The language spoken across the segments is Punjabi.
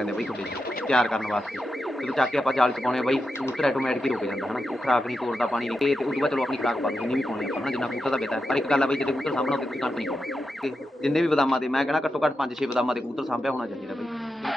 ਲੈਂਦੇ ਬਈ ਤੁਹਾਡੇ ਤਿਆਰ ਕਰਨ ਵਾਸਤੇ। ਜਦੋਂ ਚੱਕ ਕੇ ਆਪਾਂ ਜਾਲ 'ਚ ਪਾਉਣੇ ਆ ਬਈ, ਕਬੂਤਰ ਆਟੋਮੈਟਿਕ ਹੀ ਰੁਕ ਜਾਂਦਾ, ਹਨਾ? ਉਹ ਖਰਾਕ ਨਹੀਂ ਤੋੜਦਾ, ਪਾਣੀ ਨਹੀਂ। ਤੇ ਉਦੋਂ ਬਾਅਦ ਚਲੋ ਆਪਣੀ ਖਰਾਕ ਪਾ ਦੋ ਜਿੰਨੀ ਵੀ ਪਾਉਣੀ ਆਪਾਂ, ਹਨਾ? ਜਿੰਨਾ ਕਬੂਤਰ ਦਾ ਬੇਤਾ ਪਰ ਇੱਕ ਗੱਲ ਆ ਬਈ, ਜਦੋਂ ਕਬੂਤਰ ਸਾਹਮਣੇ ਹੁੰਦੇ ਕੰਟ ਨਹੀਂ ਪਾਉਣਾ ਜਿੰਨੇ ਵੀ ਬਦਾਮਾਂ ਦੇ, ਮੈਂ ਕਹਿਣਾ ਘੱਟੋ ਘੱਟ 5-6 ਬਦਾਮਾਂ ਦੇ ਕਬੂਤਰ ਸਾਂਭਿਆ ਹੋਣਾ ਚਾਹੀਦਾ ਬਈ।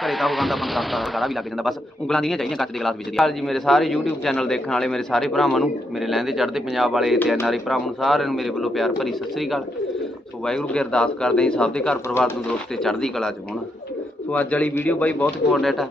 ਘਰੇ ਤਾਂ ਉਹ ਗੰਦਾ 15 ਦਾ ਗਾੜਾ ਵੀ ਲੱਗ ਜਾਂਦਾ। ਬਸ ਉਂਗਲਾਂ ਦੀਆਂ ਚਾਹੀਦੀਆਂ ਕੱਚ ਦੇ ਗਲਾਸ ਵਿੱਚ ਦੀ ਜੀ, ਮੇਰੇ ਸਾਰੇ YouTube ਚੈਨਲ ਦੇਖਣ ਵਾਲੇ, ਮੇਰੇ ਸਾਰੇ ਭਰਾਵਾਂ ਨੂੰ, ਮੇਰੇ ਲਹਿੰਦੇ ਚੜ੍ਹਦੇ ਪੰਜਾਬ ਵਾਲੇ ਤੇ ਐਨਆਰਆਈ ਭਰਾਵਾਂ ਨੂੰ, ਸਾਰਿਆਂ ਨੂੰ ਮੇਰੇ ਵੱਲੋਂ ਪਿਆਰ ਭਰੀ ਸਤਿ ਸ੍ਰੀ ਅਕਾਲ। ਸੋ ਵਾਹਿਗੁਰੂ ਅੱਗੇ ਅਰਦਾਸ ਕਰਦੇ ਹਾਂ ਸਭ ਦੇ ਘਰ ਪਰਿਵਾਰ ਤੰਦਰੁਸਤ ਤੇ ਚੜ੍ਹਦੀ ਕਲਾ 'ਚ ਹੋਣ। ਸੋ ਅੱਜ ਵਾਲੀ ਵੀਡੀਓ ਬਾਈ ਬਹੁਤ ਇੰਪੋਰਟੈਂਟ ਆ।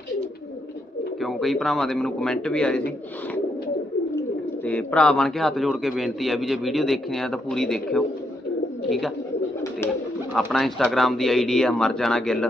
ਕਿਉਂ? ਕਈ ਭਰਾਵਾਂ ਦੇ ਮੈਨੂੰ ਕਮੈਂਟ ਵੀ ਆਏ ਸੀ। ਤੇ ਭਰਾ ਬਣ ਕੇ ਹੱਥ ਜੋੜ ਕੇ ਬੇਨਤੀ ਆ ਵੀ ਜੇ ਵੀਡੀਓ ਦੇਖਣੀ ਆ ਤਾਂ ਪੂਰੀ ਦੇਖਿਓ। ਠੀਕ ਆ? ਤੇ ਆਪਣਾ ਇੰਸਟਾਗ੍ਰam ਦੀ ਆਈਡੀ ਆ ਮਰ ਜਾਣਾ ਗਿੱਲ।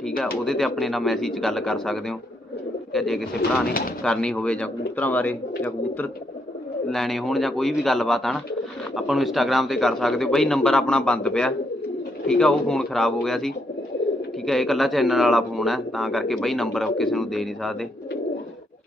ਠੀਕ ਆ? ਉਹਦੇ ਤੇ ਆਪਣੇ ਨਾਲ ਮੈਸੇਜ ਗੱਲ ਕਰ ਸਕਦੇ ਹੋ। ਕਿ ਜੇ ਕਿਸੇ ਭਰਾ ਨੇ ਕਰਨੀ ਹੋਵੇ ਜਾਂ ਕਬੂਤਰਾਂ ਬਾਰੇ, ਜਾਂ ਕਬੂਤਰ ਲੈਣੇ ਹੋਣ ਜਾਂ ਕੋਈ ਵੀ ਗੱਲਬਾਤ ਆ ਨਾ ਆਪਾਂ ਨੂੰ ਇੰਸਟਾਗ੍ਰam ਤੇ ਕਰ ਸਕਦੇ ਹੋ। ਬਈ ਨੰਬਰ ਆਪਣਾ ਬੰਦ ਪਿਆ। ਠੀਕ ਆ? ਉਹ ਫੋਨ ਖਰਾਬ ਹੋ ਗਿਆ ਸੀ। ਠੀਕ ਹੈ, ਇਹ ਇਕੱਲਾ ਚੈਨਲ ਵਾਲਾ ਫੋਨ ਹੈ, ਤਾਂ ਕਰਕੇ ਬਈ ਨੰਬਰ ਕਿਸੇ ਨੂੰ ਦੇ ਨਹੀਂ ਸਕਦੇ।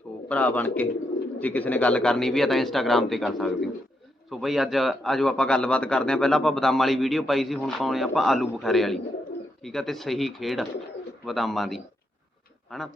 ਸੋ ਭਰਾ ਬਣ ਕੇ, ਜੇ ਕਿਸੇ ਨੇ ਗੱਲ ਕਰਨੀ ਵੀ ਹੈ ਤਾਂ ਇੰਸਟਾਗ੍ਰam ਤੇ ਕਰ ਸਕਦੇ ਹੋ। ਸੋ ਬਈ ਅੱਜ ਆਜੋ ਆਪਾਂ ਗੱਲਬਾਤ ਕਰਦੇ ਹਾਂ। ਪਹਿਲਾਂ ਆਪਾਂ ਬਦਾਮਾਂ ਵਾਲੀ ਵੀਡੀਓ ਪਾਈ ਸੀ, ਹੁਣ ਪਾਉਣੇ ਆਪਾਂ ਆਲੂ ਬੁਖਾਰੇ ਵਾਲੀ। ਠੀਕ ਹੈ, ਤੇ ਸਹੀ ਖੇਡ ਬਦਾਮਾਂ ਦੀ। ਹਨਾ?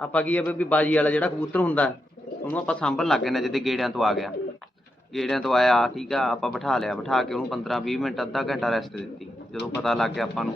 ਆਪਾਂ ਕੀ ਆ ਵੀ ਬਾਜੀ ਵਾਲਾ ਜਿਹੜਾ ਕਬੂਤਰ ਹੁੰਦਾ ਉਹਨੂੰ ਆਪਾਂ ਸਾਂਭਣ ਲੱਗ ਗਏ ਨੇ, ਜਿੱਦੇ ਗੇੜਿਆਂ ਤੋਂ ਆ ਗਿਆ। ਗੇੜਿਆਂ ਤੋਂ ਆਇਆ, ਠੀਕ ਆ, ਆਪਾਂ ਬਿਠਾ ਲਿਆ, ਬਿਠਾ ਕੇ ਉਹਨੂੰ 15 20 ਮਿੰਟ, ਅੱਧਾ ਘੰਟਾ ਰੈਸਟ ਦਿੱਤੀ। ਜਦੋਂ ਪਤਾ ਲੱਗ ਗਿਆ ਆਪਾਂ ਨੂੰ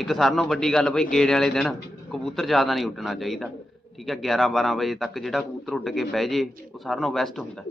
ਇੱਕ ਸਾਰਿਆਂ ਨਾਲੋਂ ਵੱਡੀ ਗੱਲ ਬਈ ਗੇੜੇ ਵਾਲੇ ਦਿਨ ਕਬੂਤਰ ਜ਼ਿਆਦਾ ਨਹੀਂ ਉੱਡਣਾ ਚਾਹੀਦਾ। ਠੀਕ ਹੈ 11 12 ਵਜੇ ਤੱਕ ਜਿਹੜਾ ਕਬੂਤਰ ਉੱਡ ਕੇ ਬਹਿ ਜੇ, ਉਹ ਸਾਰਿਆਂ ਨਾਲੋਂ ਬੈਸਟ ਹੁੰਦਾ।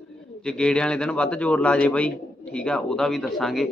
ਜੇ ਗੇੜੇ ਵਾਲੇ ਦਿਨ ਵੱਧ ਜ਼ੋਰ ਲਾ ਜੇ ਬਈ, ਠੀਕ ਆ ਉਹਦਾ ਵੀ ਦੱਸਾਂਗੇ।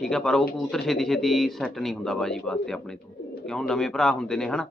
ਠੀਕ ਆ ਪਰ ਉਹ ਕਬੂਤਰ ਛੇਤੀ ਛੇਤੀ ਸੈੱਟ ਨਹੀਂ ਹੁੰਦਾ ਬਾਜੀ ਵਾਸਤੇ ਆਪਣੇ ਤੋਂ। ਕਿਉਂ? ਨਵੇਂ ਭਰਾ ਹੁੰਦੇ ਨੇ, ਹਨਾ?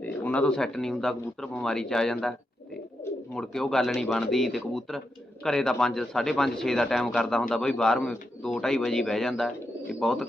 ਤੇ ਉਹਨਾਂ ਤੋਂ ਸੈੱਟ ਨਹੀਂ ਹੁੰਦਾ, ਕਬੂਤਰ ਬਿਮਾਰੀ ਚ ਆ ਜਾਂਦਾ। ਤੇ ਮੁੜ ਕੇ ਉਹ ਗੱਲ ਨਹੀਂ ਬਣਦੀ ਤੇ ਕਬੂਤਰ ਘਰੇ ਦਾ 5 5:30 6 ਦਾ ਟਾਈਮ ਕਰਦਾ ਹੁੰਦਾ। ਬਈ ਬਾਹਰ 2:30 ਵਜੇ ਬਹਿ ਜਾਂਦਾ। ਇਹ ਬਹੁਤ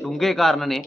ਡੂੰਘੇ ਕਾਰਨ ਨੇ।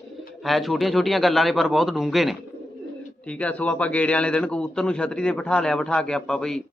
ਹੈ ਛੋਟੀਆਂ ਛੋਟੀਆਂ ਗੱਲਾਂ ਨੇ, ਪਰ ਬਹੁਤ ਡੂੰਘੇ ਨੇ। ਠੀਕ ਹੈ ਸੋ ਆਪਾਂ ਗੇੜਿਆਂ ਵਾਲੇ ਦਿਨ ਕਬੂਤਰ ਨੂੰ ਛਤਰੀ ਤੇ ਬਿਠਾ ਲਿਆ, ਬਿਠਾ ਕੇ ਆਪਾਂ ਬਈ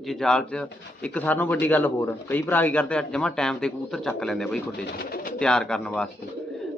ਜੇ ਜਾਲ 'ਚ, ਇੱਕ ਸਾਨੂੰ ਵੱਡੀ ਗੱਲ ਹੋਰ, ਕਈ ਭਰਾ ਕੀ ਕਰਦੇ ਆ, ਜਮਾ ਟਾਈਮ ਤੇ ਕਬੂਤਰ ਚੱਕ ਲੈਂਦੇ ਆ ਬਈ ਖੁੱਡੇ 'ਚ, ਤਿਆਰ ਕਰਨ ਵਾਸਤੇ।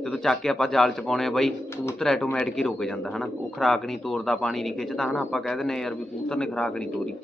ਜਦੋਂ ਚੱਕ ਕੇ ਆਪਾਂ ਜਾਲ 'ਚ ਪਾਉਣੇ ਬਈ, ਕਬੂਤਰ ਆਟੋਮੈਟਿਕ ਹੀ ਰੁਕ ਜਾਂਦਾ, ਹਨਾ। ਉਹ ਖਰਾਕ ਨਹੀਂ ਤੋਰਦਾ, ਪਾਣੀ ਨਹੀਂ ਖਿੱਚਦਾ, ਹਨਾ। ਆਪਾਂ ਕਹਿ ਦਿੰਦੇ ਆ ਯਾਰ ਵੀ ਕਬੂਤਰ ਨੇ ਖਰਾਕ ਨਹੀਂ ਤੋਰੀ।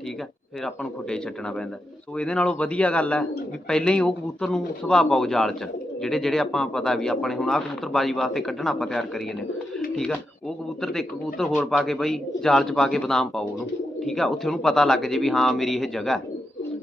ਠੀਕ ਹੈ ਫਿਰ ਆਪਾਂ ਨੂੰ ਖੁੱਡੇ 'ਚ ਛੱਡਣਾ ਪੈਂਦਾ। ਸੋ ਇਹਦੇ ਨਾਲੋਂ ਵਧੀਆ ਗੱਲ ਹੈ ਵੀ ਪਹਿਲਾਂ ਹੀ ਉਹ ਕਬੂਤਰ ਨੂੰ ਸੁਭਾਅ ਪਾਓ ਜਾਲ 'ਚ। ਜਿਹੜੇ ਜਿਹੜੇ ਆਪਾਂ ਪਤਾ ਵੀ ਆਪਾਂ ਨੇ ਹੁਣ ਆਹ ਕਬੂਤਰ ਬਾਜੀ ਵਾਸਤੇ ਕੱਢਣਾ ਆਪਾਂ ਤਿਆਰ ਕਰੀਏ ਨੇ, ਠੀਕ ਆ? ਉਹ ਕਬੂਤਰ ਤੇ ਇੱਕ ਕਬੂਤਰ ਹੋਰ ਪਾ ਕੇ ਬਈ ਜਾਲ 'ਚ ਪਾ ਕੇ ਬਦਾਮ ਪਾਓ ਉਹਨੂੰ, ਠੀਕ ਆ? ਉੱਥੇ ਉਹਨੂੰ ਪਤਾ ਲੱਗ ਜੇ ਵੀ ਹਾਂ ਮੇਰੀ ਇਹ ਜਗ੍ਹਾ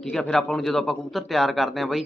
ਠੀਕ ਆ? ਫਿਰ ਆਪਾਂ ਨੂੰ ਜਦੋਂ ਆਪਾਂ ਕਬੂਤਰ ਤਿਆਰ ਕਰਦੇ ਆ ਬਈ,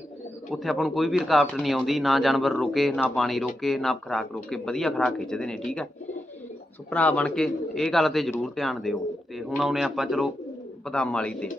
ਉੱਥੇ ਆਪਾਂ ਨੂੰ ਕੋਈ ਵੀ ਰੁਕਾਵਟ ਨਹੀਂ ਆਉਂਦੀ, ਨਾ ਜਾਨਵਰ ਰੋਕੇ, ਨਾ ਪਾਣੀ ਰੋਕੇ, ਨਾ ਖੁਰਾਕ ਰੋਕੇ, ਵਧੀਆ ਖੁਰਾਕ ਖਿੱਚਦੇ ਨੇ, ਠੀਕ ਆ? ਸੋ ਭਰਾ ਬਣ ਕੇ ਇਹ ਗੱਲ ਤੇ ਜ਼ਰੂਰ ਧਿਆਨ ਦਿਓ, ਤੇ ਹੁਣ ਆਉਨੇ ਆਪਾਂ ਚਲੋ ਬਦਾਮ ਵਾਲੀ ਤੇ,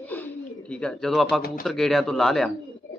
ਠੀਕ ਆ? ਜਦੋਂ ਆਪਾਂ ਕਬੂਤਰ ਗੇੜਿਆਂ ਤੋਂ ਲਾ ਲਿਆ,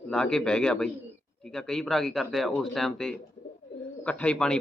ਲਾ ਕੇ ਬਹਿ ਗਿਆ ਬਈ ਠੀਕ ਆ, ਕਈ ਭਰਾ ਕੀ ਕਰਦੇ ਆ, ਉਸ ਟਾਈਮ ਤੇ ਇਕੱਠਾ ਹੀ ਪਾਣੀ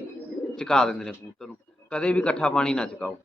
ਚੁਕਾ ਦਿੰਦੇ ਨੇ ਕਬੂਤਰ ਨੂੰ। ਕਦੇ ਵੀ ਇਕੱਠਾ ਪਾਣੀ ਨਾ ਚੁਕਾਓ,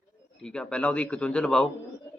ਠੀਕ ਆ, ਪਹਿਲਾਂ ਉਹਦੀ ਇੱਕ ਚੁੰਝ ਲਵਾਓ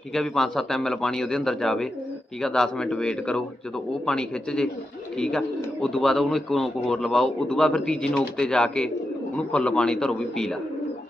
ਠੀਕ ਆ ਵੀ 5-7 ml ਪਾਣੀ ਉਹਦੇ ਅੰਦਰ ਜਾਵੇ, ਠੀਕ ਆ 10 ਮਿੰਟ ਵੇਟ ਕਰੋ, ਜਦੋਂ ਉਹ ਪਾਣੀ ਖਿੱਚ ਜੇ, ਠੀਕ ਆ ਉਸ ਤੋਂ ਬਾਅਦ ਉਹਨੂੰ ਇੱਕ ਨੋਕ ਹੋਰ ਲਵਾਓ ਉਸ ਤੋਂ ਬਾਅਦ ਫਿਰ ਤੀਜੀ ਨੋਕ ਤੇ ਜਾ ਕੇ ਉਹਨੂੰ ਫੁੱਲ ਪਾਣੀ ਧਰੋ ਵੀ ਪੀ ਲਾ,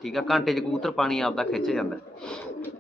ਠੀਕ ਆ, ਘੰਟੇ 'ਚ ਕਬੂਤਰ ਪਾਣੀ ਆਪਦਾ ਖਿੱਚ ਜਾਂਦਾ,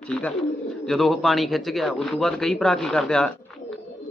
ਠੀਕ ਆ। ਜਦੋਂ ਉਹ ਪਾਣੀ ਖਿੱਚ ਗਿਆ ਉਸ ਤੋਂ ਬਾਅਦ ਕਈ ਭਰਾ ਕੀ ਕਰਦੇ ਆ,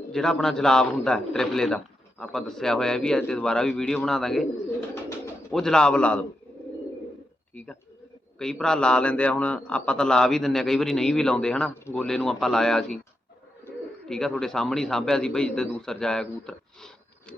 ਜਿਹੜਾ ਆਪਣਾ ਜਲਾਬ ਹੁੰਦਾ ਤ੍ਰਿਪਲੇ ਦਾ ਆਪਾਂ ਦੱਸਿਆ ਹੋਇਆ ਵੀ ਹੈ ਤੇ ਦੁਬਾਰਾ ਵੀ ਵੀਡੀਓ ਬਣਾ ਦਾਂਗੇ। ਉਹ ਜਲਾਬ ਲਾ ਦਿਓ। ਠੀਕ ਆ? ਕਈ ਭਰਾ ਲਾ ਲੈਂਦੇ ਆ, ਹੁਣ ਆਪਾਂ ਤਾਂ ਲਾ ਵੀ ਦਿੰਨੇ ਆ, ਕਈ ਵਾਰੀ ਨਹੀਂ ਵੀ ਲਾਉਂਦੇ, ਹਨਾ? ਗੋਲੇ ਨੂੰ ਆਪਾਂ ਲਾਇਆ ਸੀ। ਠੀਕ ਆ? ਤੁਹਾਡੇ ਸਾਹਮਣੇ ਸਾਂਭਿਆ ਸੀ ਭਾਈ ਜਿੱਦਾਂ ਦੂਸਰ ਜਾਇਆ ਕਬੂਤਰ।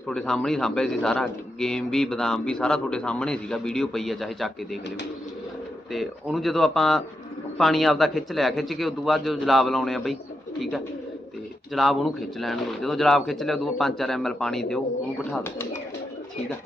ਤੁਹਾਡੇ ਸਾਹਮਣੇ ਸਾਂਭਿਆ ਸੀ ਸਾਰਾ। ਗੇਮ ਵੀ, ਬਦਾਮ ਵੀ, ਸਾਰਾ ਤੁਹਾਡੇ ਸਾਹਮਣੇ ਸੀਗਾ। ਵੀਡੀਓ ਪਈ ਆ, ਚਾਹੇ ਚੱਕ ਕੇ ਦੇਖ ਲਿਓ। ਤੇ ਉਹਨੂੰ ਜਦੋਂ ਆਪਾਂ ਪਾਣੀ ਆਪਦਾ ਖਿੱਚ ਲਿਆ, ਖਿੱਚ ਕੇ ਉਦੋਂ ਬਾਅਦ ਜਦੋਂ ਜਲਾਬ ਲਾਉਣੇ ਆ ਬਈ, ਠੀਕ ਆ? ਤੇ ਜਲਾਬ ਉਹਨੂੰ ਖਿੱਚ ਲੈਣ ਦਿਓ ਜਦੋਂ ਜਲਾਬ ਖਿੱਚ ਲਿਆ, ਉਦੋਂ 5-4 ml ਪਾਣੀ ਦਿਓ, ਉਹਨੂੰ ਬਿਠਾ ਦਿਓ। ਠੀਕ ਆ?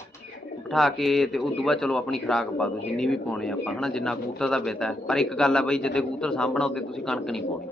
ਬਿਠਾ ਕੇ ਤੇ ਉਦੋਂ ਬਾਅਦ ਚਲੋ ਆਪਣੀ ਖੁਰਾਕ ਪਾ ਦਿਓ, ਜਿੰਨੀ ਵੀ ਪਾਉਣੀ ਆਪਾਂ, ਹਨਾ? ਜਿੰਨਾ ਕਬੂਤਰ ਦਾ ਬਿਤਾ ਹੈ ਪਰ ਇੱਕ ਗੱਲ ਆ ਬਈ, ਜਿੱਦੇ ਕਬੂਤਰ ਸਾਂਭਣਾ ਉੱਤੇ ਤੁਸੀਂ ਕਣਕ ਨਹੀਂ ਪਾਉਣੀ।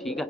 ਠੀਕ ਆ?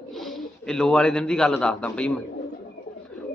ਇਹ ਲੋ ਵਾਲੇ ਦਿਨ ਦੀ ਗੱਲ ਦੱਸਦਾ ਬਈ ਮੈਂ।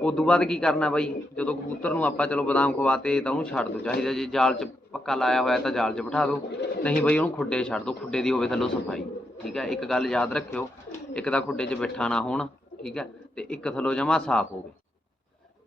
ਉਦੋਂ ਬਾਅਦ ਕੀ ਕਰਨਾ ਬਈ? ਜਦੋਂ ਕਬੂਤਰ ਨੂੰ ਆਪਾਂ ਚਲੋ ਬਦਾਮ ਖਵਾਤੇ, ਤਾਂ ਉਹਨੂੰ ਛੱਡ ਦਿਓ। ਚਾਹੀਦਾ ਜੇ ਜਾਲ 'ਚ ਪੱਕਾ ਲਾਇਆ ਹੋਇਆ, ਤਾਂ ਜਾਲ 'ਚ ਬਿਠਾ ਦਿਓ। ਨਹੀਂ ਬਈ, ਉਹਨੂੰ ਖੁੱਡੇ ਛੱਡ ਦਿਓ। ਖੁੱਡੇ ਦੀ ਹੋਵੇ ਥੱਲੋਂ ਸਫ਼ਾਈ। ਠੀਕ ਹੈ ਇੱਕ ਗੱਲ ਯਾਦ ਰੱਖਿਓ, ਇੱਕ ਤਾਂ ਖੁੱਡੇ 'ਚ ਬੈਠਾ ਨਾ ਹੋਣ। ਠੀਕ ਹੈ, ਤੇ ਇੱਕ ਥੱਲੋਂ ਜਮਾ ਸਾਫ਼ ਹੋਵੇ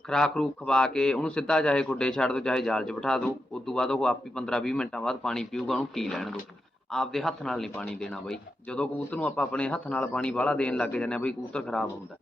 ਖਰਾਕ ਖਰੂਕ ਖਵਾ ਕੇ ਉਹਨੂੰ ਸਿੱਧਾ ਚਾਹੇ ਖੁੱਡੇ ਛੱਡ ਦਿਓ ਚਾਹੇ ਜਾਲ 'ਚ ਬਿਠਾ ਦਿਓ ਉਸ ਤੋਂ ਬਾਅਦ ਉਹ ਆਪ ਹੀ 15-20 ਮਿੰਟਾਂ ਬਾਅਦ ਪਾਣੀ ਪੀਊਗਾ, ਉਹਨੂੰ ਪੀ ਲੈਣ ਦਿਓ ਆਪਦੇ ਹੱਥ ਨਾਲ ਨਹੀਂ ਪਾਣੀ ਦੇਣਾ ਬਈ। ਜਦੋਂ ਕਬੂਤਰ ਨੂੰ ਆਪਾਂ ਆਪਣੇ ਹੱਥ ਨਾਲ ਪਾਣੀ ਵਾਲਾ ਦੇਣ ਲੱਗ ਜਾਂਦੇ ਆ ਬਈ, ਕਬੂਤਰ ਖਰਾਬ ਹੁੰਦਾ।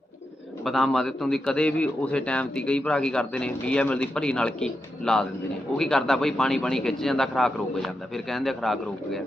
ਬਦਾਮਾਂ ਦੇ ਉੱਤੋਂ ਦੀ ਕਦੇ ਵੀ ਉਸੇ ਟਾਈਮ ਤੇ ਕਈ ਭਰਾ ਕੀ ਕਰਦੇ ਨੇ 20 ml ਦੀ ਭਰੀ ਨਲਕੀ ਲਾ ਦਿੰਦੇ ਨੇ। ਉਹ ਕੀ ਕਰਦਾ ਬਈ, ਪਾਣੀ ਪਾਣੀ ਖਿੱਚ ਜਾਂਦਾ, ਖਰਾਕ ਰੁਕ ਜਾਂਦਾ। ਫਿਰ ਕਹਿੰਦੇ ਆ ਖਰਾਕ ਰੁਕ ਗਿਆ।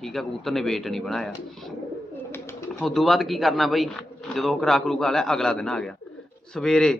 ਠੀਕ ਆ ਕਬੂਤਰ ਨੇ ਵੇਟ ਨਹੀਂ ਬਣਾਇਆ। ਉਸ ਤੋਂ ਬਾਅਦ ਕੀ ਕਰਨਾ ਬਈ? ਜਦੋਂ ਉਹ ਖਰਾਕ ਰੁਕ ਆ ਲਿਆ, ਅਗਲਾ ਦਿਨ ਆ ਗਿਆ। ਸਵੇਰੇ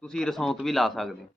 ਤੁਸੀਂ ਰਸੌਂਤ ਵੀ ਲਾ ਸਕਦੇ ਹੋ,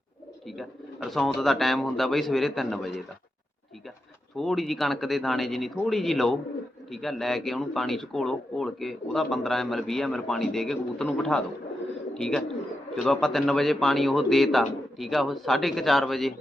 ਠੀਕ ਹੈ? ਰਸੌਂਤ ਦਾ ਟਾਈਮ ਹੁੰਦਾ ਬਈ ਸਵੇਰੇ 3 ਵਜੇ ਦਾ, ਠੀਕ ਹੈ? ਥੋੜੀ ਜੀ ਕਣਕ ਦੇ ਦਾਣੇ ਜਿੰਨੀ ਥੋੜੀ ਜੀ ਲਓ, ਠੀਕ ਹੈ? ਲੈ ਕੇ ਉਹਨੂੰ ਪਾਣੀ 'ਚ ਘੋਲੋ, ਘੋਲ ਕੇ ਉਹਦਾ 15 ml 20 ml ਪਾਣੀ ਦੇ ਕੇ ਕਬੂਤਰ ਨੂੰ ਬਿਠਾ ਦਿਓ, ਠੀਕ ਹੈ? ਜਦੋਂ ਆਪਾਂ 3 ਵਜੇ ਪਾਣੀ ਉਹ ਦੇਤਾ, ਠੀਕ ਹੈ? ਉਹ 4:30 ਵਜੇ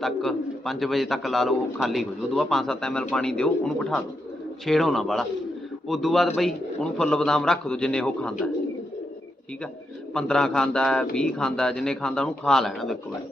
ਤੱਕ 5 ਵਜੇ ਤੱਕ ਲਾ ਲਓ, ਉਹ ਖਾਲੀ ਹੋ ਜਾਊ। ਉਦੋਂ ਬਾਅਦ 5-7 ml ਪਾਣੀ ਦਿਓ, ਉਹਨੂੰ ਬਿਠਾ ਦਿਓ। ਛੇੜੋ ਨਾ ਵਾਲਾ। ਉਦੋਂ ਬਾਅਦ ਬਈ ਉਹਨੂੰ ਫੁੱਲ ਬਦਾਮ ਰੱਖ ਦਿਓ ਜਿੰਨੇ ਉਹ ਖਾਂਦਾ ਠੀਕ ਹੈ 15 ਖਾਂਦਾ ਹੈ, 20 ਖਾਂਦਾ ਜਿੰਨੇ ਖਾਂਦਾ ਉਹਨੂੰ ਖਾ ਲੈਣਾ ਦੋ ਇੱਕ ਵਾਰ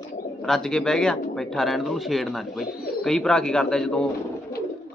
ਰੱਜ ਕੇ ਬਹਿ ਗਿਆ ਬੈਠਾ ਰਹਿਣ ਦੇ ਉਹਨੂੰ ਛੇੜਨਾ ਨਹੀਂ ਬਈ। ਕਈ ਭਰਾ ਕੀ ਕਰਦੇ ਜਦੋਂ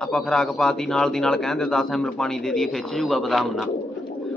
ਆਪਾਂ ਖਰਾਕ ਪਾਤੀ ਨਾਲ ਦੀ ਨਾਲ ਕਹਿੰਦੇ 10 ਐਮਲ ਪਾਣੀ ਦੇ ਦਈਏ ਖਿੱਚ ਜੂਗਾ ਬਦਾਮ ਨਾ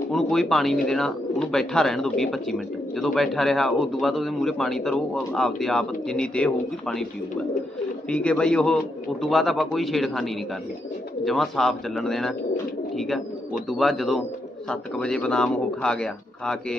ਉਹਨੂੰ ਕੋਈ ਪਾਣੀ ਨਹੀਂ ਦੇਣਾ, ਉਹਨੂੰ ਬੈਠਾ ਰਹਿਣ ਦਿਓ 20 25 ਮਿੰਟ। ਜਦੋਂ ਬੈਠਾ ਰਿਹਾ, ਉਸ ਤੋਂ ਬਾਅਦ ਉਹਦੇ ਮੂਹਰੇ ਪਾਣੀ ਧਰੋ ਆਪਦੇ ਆਪ ਜਿੰਨੀ ਤੇ ਹੋਊਗੀ ਪਾਣੀ ਪੀਊਗਾ। ਪੀ ਕੇ ਬਈ, ਉਹ ਉਸ ਤੋਂ ਬਾਅਦ ਆਪਾਂ ਕੋਈ ਛੇੜਖਾਨੀ ਨਹੀਂ ਕਰਨੀ ਜਮਾਂ ਸਾਫ਼ ਚੱਲਣ ਦੇਣਾ, ਠੀਕ ਹੈ। ਉਸ ਤੋਂ ਬਾਅਦ ਜਦੋਂ 7:00 ਵਜੇ ਬਦਾਮ ਉਹ ਖਾ ਗਿਆ, ਖਾ ਕੇ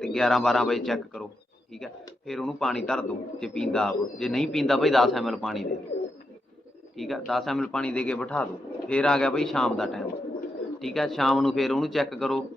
ਤੇ 11 12 ਵਜੇ ਚੈੱਕ ਕਰੋ, ਠੀਕ ਹੈ। ਫਿਰ ਉਹਨੂੰ ਪਾਣੀ ਧਰ ਦਿਓ, ਜੇ ਪੀਂਦਾ ਆਪ। ਜੇ ਨਹੀਂ ਪੀਂਦਾ ਬਈ 10 ml ਪਾਣੀ ਦੇ ਦਿਓ। ਠੀਕ ਹੈ 10 ml ਪਾਣੀ ਦੇ ਕੇ ਬਿਠਾ ਦਿਓ। ਫਿਰ ਆ ਗਿਆ ਬਈ, ਸ਼ਾਮ ਦਾ ਟਾਈਮ ਠੀਕ ਹੈ ਸ਼ਾਮ ਨੂੰ ਫਿਰ ਉਹਨੂੰ ਚੈੱਕ ਕਰੋ,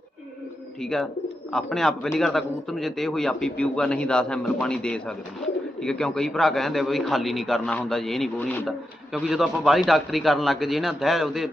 ਠੀਕ ਹੈ ਆਪਣੇ ਆਪ ਪਹਿਲੀ ਗੱਲ ਤਾਂ ਕਬੂਤਰ ਨੂੰ ਜੇ ਤੇ ਹੋਈ ਆਪੀ ਪੀਊਗਾ, ਨਹੀਂ 10 ml ਪਾਣੀ ਦੇ ਸਕਦੇ। ਠੀਕ ਹੈ ਕਿਉਂ ਕਈ ਭਰਾ ਕਹਿੰਦੇ ਆ ਬਈ ਖਾਲੀ ਨਹੀਂ ਕਰਨਾ ਹੁੰਦਾ, ਜੇ ਨਹੀਂ, ਉਹ ਨਹੀਂ ਹੁੰਦਾ। ਕਿਉਂਕਿ ਜਦੋਂ ਆਪਾਂ ਬਾਹਲੀ ਡਾਕਟਰੀ ਕਰਨ ਲੱਗ ਜੇ ਨਾ, ਦਹਿ ਉਹਦੇ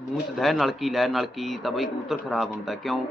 ਮੂੰਹ 'ਚ ਦਹਿ ਨਲਕੀ ਲੈ, ਨਲਕੀ ਤਾਂ ਬਈ ਕਬੂਤਰ ਖਰਾਬ ਹੁੰਦਾ, ਕਿਉਂ?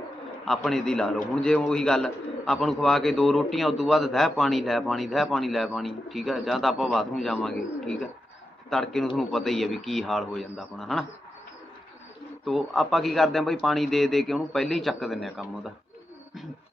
ਆਪਣੇ ਦੀ ਲਾ ਲਓ। ਹੁਣ ਜੇ ਉਹੀ ਗੱਲ, ਆਪਾਂ ਨੂੰ ਖਵਾ ਕੇ ਦੋ ਰੋਟੀਆਂ, ਉਸ ਤੋਂ ਬਾਅਦ ਦਹਿ ਪਾਣੀ, ਲੈ ਪਾਣੀ, ਦਹਿ ਪਾਣੀ, ਲੈ ਪਾਣੀ, ਠੀਕ ਹੈ ਜਾਂ ਤਾਂ ਆਪਾਂ ਬਾਥਰੂਮ ਜਾਵਾਂਗੇ, ਠੀਕ ਹੈ ਤੜਕੇ ਨੂੰ ਤੁਹਾਨੂੰ ਪਤਾ ਹੀ ਹੈ ਵੀ ਕੀ ਹਾਲ ਹੋ ਜਾਂਦਾ ਆਪਣਾ, ਹਨਾ? ਤੋ ਆਪਾਂ ਕੀ ਕਰਦੇ ਆਂ ਬਈ ਪਾਣੀ ਦੇ ਦੇ ਕੇ ਉਹਨੂੰ ਪਹਿਲੇ ਹੀ ਚੱਕ ਦਿੰਦੇ ਆ ਕੰਮ ਉਹਦਾ।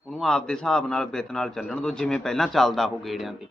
ਉਹਨੂੰ ਆਪ ਦੇ ਹਿਸਾਬ ਨਾਲ ਬਿੱਤ ਨਾਲ ਚੱਲਣ ਦੋ, ਜਿਵੇਂ ਪਹਿਲਾਂ ਚੱਲਦਾ ਉਹ ਗੇੜਿਆਂ ਤੇ।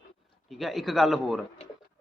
ਠੀਕ ਹੈ, ਇੱਕ ਗੱਲ ਹੋਰ।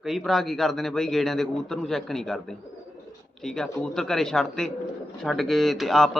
ਕਈ ਭਰਾ ਕੀ ਕਰਦੇ ਨੇ ਬਈ ਗੇੜਿਆਂ ਦੇ ਕਬੂਤਰ ਨੂੰ ਚੈੱਕ ਨਹੀਂ ਕਰਦੇ। ਠੀਕ ਹੈ, ਕਬੂਤਰ ਘਰੇ ਛੱਡਤੇ ਛੱਡ ਕੇ ਤੇ ਆਪ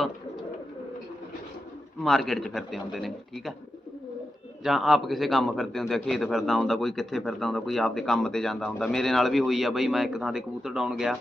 ਮਾਰਕੀਟ 'ਚ ਫਿਰਦੇ ਹੁੰਦੇ ਨੇ। ਠੀਕ ਹੈ, ਜਾਂ ਆਪ ਕਿਸੇ ਕੰਮ ਫਿਰਦੇ ਹੁੰਦੇ ਆ, ਖੇਤ ਫਿਰਦਾ ਹੁੰਦਾ, ਕੋਈ ਕਿੱਥੇ ਫਿਰਦਾ ਹੁੰਦਾ, ਕੋਈ ਆਪਦੇ ਕੰਮ ਤੇ ਜਾਂਦਾ ਹੁੰਦਾ। ਮੇਰੇ ਨਾਲ ਵੀ ਹੋਈ ਆ ਬਈ, ਮੈਂ ਇੱਕ ਥਾਂ ਤੇ ਕਬੂਤਰ ਡਾਉਣ ਗਿਆ।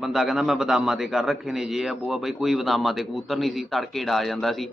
ਬੰਦਾ ਕਹਿੰਦਾ ਮੈਂ ਬਦਾਮਾਂ ਤੇ ਕਰ ਰੱਖੇ ਨੇ ਜੇ ਆ ਬੋਆ ਬਈ, ਕੋਈ ਬਦਾਮਾਂ ਤੇ ਕਬੂਤਰ ਨਹੀਂ ਸੀ, ਤੜਕੇ ਡਾ ਜਾਂਦਾ ਸੀ।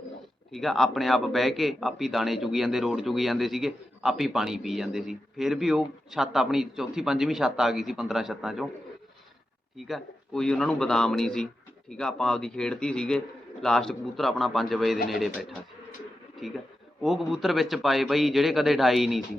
ਠੀਕ ਆ, ਆਪਣੇ ਆਪ ਬਹਿ ਕੇ ਆਪੀ ਦਾਣੇ ਚੁਗੀ ਜਾਂਦੇ ਰੋਡ ਚੁਗੀ ਜਾਂਦੇ ਸੀਗੇ, ਆਪੀ ਪਾਣੀ ਪੀ ਜਾਂਦੇ ਸੀ। ਫਿਰ ਵੀ ਉਹ ਛੱਤ ਆਪਣੀ ਚੌਥੀ, ਪੰਜਵੀਂ ਛੱਤ ਆ ਗਈ ਸੀ 15 ਛੱਤਾਂ ਚੋਂ। ਠੀਕ ਆ, ਕੋਈ ਉਹਨਾਂ ਨੂੰ ਬਦਾਮ ਨਹੀਂ ਸੀ। ਠੀਕ ਆ, ਆਪਾਂ ਆਪਦੀ ਖੇਡਤੀ ਸੀਗੇ ਲਾਸਟ ਕਬੂਤਰ ਆਪਣਾ 5 ਵਜੇ ਦੇ ਨੇੜੇ ਬੈਠਾ ਸੀ। ਠੀਕ ਆ, ਉਹ ਕਬੂਤਰ ਵਿੱਚ ਪਾਏ ਬਈ, ਜਿਹੜੇ ਕਦੇ ਡਾਈ ਨਹੀਂ ਸੀ।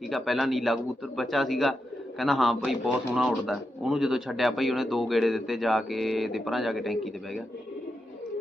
ਠੀਕ ਆ, ਪਹਿਲਾਂ ਨੀਲਾ ਕਬੂਤਰ ਬੱਚਾ ਸੀਗਾ ਕਹਿੰਦਾ, ਹਾਂ ਭਾਈ, ਬਹੁਤ ਸੋਹਣਾ ਉੱਡਦਾ। ਉਹਨੂੰ ਜਦੋਂ ਛੱਡਿਆ ਭਈ, ਉਹਨੇ ਦੋ ਗੇੜੇ ਦਿੱਤੇ ਜਾ ਕੇ ਤੇ ਪਰਾਂ ਜਾ ਕੇ ਟੈਂਕੀ ਤੇ ਬਹਿ ਗਿਆ।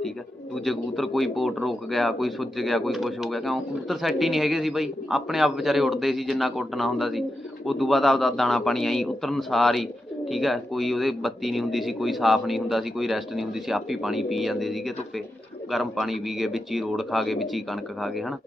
ਠੀਕ ਆ? ਦੂਜੇ ਕਬੂਤਰ ਕੋਈ ਪੋਟ ਰੋਕ ਗਿਆ, ਕੋਈ ਸੁੱਜ ਗਿਆ, ਕੋਈ ਕੁਛ ਹੋ ਗਿਆ। ਕਿਉਂ? ਕਬੂਤਰ ਸੈੱਟ ਹੀ ਨਹੀਂ ਹੈਗੇ ਸੀ ਬਈ ਆਪਣੇ ਆਪ ਵਿਚਾਰੇ ਉੱਡਦੇ ਸੀ, ਜਿੰਨਾ ਕੁੱਟਣਾ ਹੁੰਦਾ ਸੀ। ਉਦੋਂ ਬਾਅਦ ਆਪਦਾ ਦਾਣਾ ਪਾਣੀ ਆਈ, ਉਤਰਨ ਸਾਰ ਹੀ। ਠੀਕ ਹੈ ਕੋਈ ਉਹਦੇ ਬੱਤੀ ਨਹੀਂ ਹੁੰਦੀ ਸੀ, ਕੋਈ ਸਾਫ਼ ਨਹੀਂ ਹੁੰਦਾ ਸੀ, ਕੋਈ ਰੈਸਟ ਨਹੀਂ ਹੁੰਦੀ ਸੀ। ਆਪ ਹੀ ਪਾਣੀ ਪੀ ਜਾਂਦੇ ਸੀਗੇ ਧੁੱਪੇ। ਗਰਮ ਪਾਣੀ ਪੀ ਗਏ ਵਿੱਚ ਹੀ ਰੋੜ ਖਾ ਗਏ ਵਿੱਚ ਹੀ ਕਣਕ ਖਾ ਗਏ ਹਨਾ?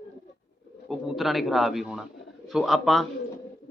ਉਹ ਕਬੂਤਰਾਂ ਨੇ ਖਰਾਬ ਹੀ ਹੋਣਾ। ਸੋ ਆਪਾਂ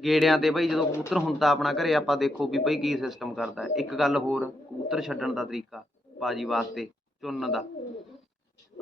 ਗੇੜਿਆਂ ਤੇ ਬਈ ਜਦੋਂ ਕਬੂਤਰ ਹੁੰਦਾ ਆਪਣਾ ਘਰੇ, ਆਪਾਂ ਦੇਖੋ ਵੀ ਬਈ ਕੀ ਸਿਸਟਮ ਕਰਦਾ ਇੱਕ ਗੱਲ ਹੋਰ, ਕਬੂਤਰ ਛੱਡਣ ਦਾ ਤਰੀਕਾ ਬਾਜੀ ਵਾਸਤੇ ਚੁਣਨ ਦਾ।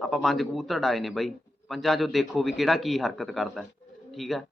ਆਪਾਂ ਪੰਜ ਕਬੂਤਰ ਡਾਏ ਨੇ ਬਈ। ਪੰਜਾਂ ਚੋਂ ਦੇਖੋ ਵੀ ਕਿਹੜਾ ਕੀ ਹਰਕਤ ਕਰਦਾ ਠੀਕ ਹੈ?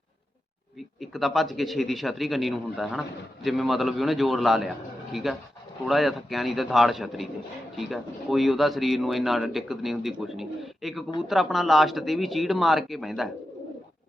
ਵੀ ਇੱਕ ਤਾਂ ਭੱਜ ਕੇ ਛੇਤੀ ਛਤਰੀ ਕੰਨੀ ਨੂੰ ਹੁੰਦਾ ਹੈ, ਹਨਾ? ਜਿਵੇਂ ਮਤਲਬ ਵੀ ਉਹਨੇ ਜ਼ੋਰ ਲਾ ਲਿਆ, ਠੀਕ ਹੈ? ਥੋੜਾ ਜਿਹਾ ਥੱਕਿਆ ਨਹੀਂ ਤੇ ਧਾੜ ਛਤਰੀ ਤੇ, ਠੀਕ ਹੈ? ਕੋਈ ਉਹਦਾ ਸਰੀਰ ਨੂੰ ਇੰਨਾ ਦਿੱਕਤ ਨਹੀਂ ਹੁੰਦੀ ਕੁਝ ਨਹੀਂ। ਇੱਕ ਕਬੂਤਰ ਆਪਣਾ ਲਾਸਟ ਤੇ ਵੀ ਚੀੜ ਮਾਰ ਕੇ ਬਹਿੰਦਾ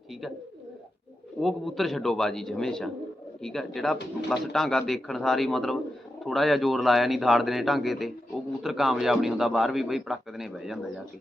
ਠੀਕ ਹੈ? ਉਹ ਕਬੂਤਰ ਛੱਡੋ ਬਾਜੀ 'ਚ ਹਮੇਸ਼ਾ। ਠੀਕ ਹੈ ਜਿਹੜਾ ਬਸ ਢਾਂਗਾ ਦੇਖਣ ਸਾਰੀ, ਮਤਲਬ ਥੋੜਾ ਜਿਹਾ ਜ਼ੋਰ ਲਾਇਆ ਨਹੀਂ ਧਾੜਦੇ ਨੇ ਢਾਂਗੇ ਤੇ, ਉਹ ਕਬੂਤਰ ਕਾਮਯਾਬ ਨਹੀਂ ਹੁੰਦਾ, ਬਾਹਰ ਵੀ ਬਈ ਪੜਕਦੇ ਨੇ ਬਹਿ ਜਾਂਦਾ ਜਾ ਕੇ।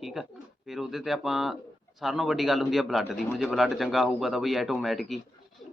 ਠੀਕ ਹੈ ਫਿਰ ਉਹਦੇ ਤੇ ਆਪਾਂ, ਸਾਰਿਆਂ ਨਾਲੋਂ ਵੱਡੀ ਗੱਲ ਹੁੰਦੀ ਹੈ ਬਲੱਡ ਦੀ। ਹੁਣ ਜੇ ਬਲੱਡ ਚੰਗਾ ਹੋਊਗਾ ਤਾਂ ਬਈ ਆਟੋਮੈਟਿਕ ਹੀ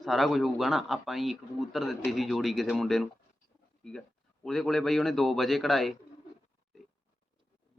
ਸਾਰਾ ਕੁਝ ਹੋਊਗਾ ਨਾ। ਆਪਾਂ ਹੀ ਇੱਕ ਕਬੂਤਰ ਦਿੱਤੀ ਸੀ ਜੋੜੀ ਕਿਸੇ ਮੁੰਡੇ ਨੂੰ। ਠੀਕ ਹੈ ਉਹਦੇ ਕੋਲੇ ਬਈ ਉਹਨੇ 2 ਵਜੇ ਕਢਾਏ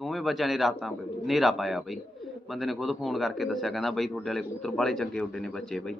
ਦੋਵੇਂ ਬੱਚਿਆਂ ਨੇ ਰਾਤਾਂ ਨੇਰਾ ਪਾਇਆ ਬਈ। ਬੰਦੇ ਨੇ ਖੁਦ ਫੋਨ ਕਰਕੇ ਦੱਸਿਆ ਕਹਿੰਦਾ ਬਈ ਤੁਹਾਡੇ ਵਾਲੇ ਕਬੂਤਰ ਬਾਲੇ ਚੰਗੇ ਉੱਡੇ ਨੇ ਬੱਚੇ ਬਈ।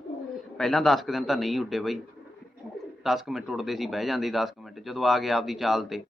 ਪਹਿਲਾਂ 10 ਦਿਨ ਤਾਂ ਨਹੀਂ ਉੱਡੇ ਬਈ। 10 ਮਿੰਟ ਉੱਡਦੇ ਸੀ ਬਹਿ ਜਾਂਦੇ 10 ਮਿੰਟ। ਜਦੋਂ ਆ ਗਿਆ ਆਪਦੀ ਚਾਲ ਤੇ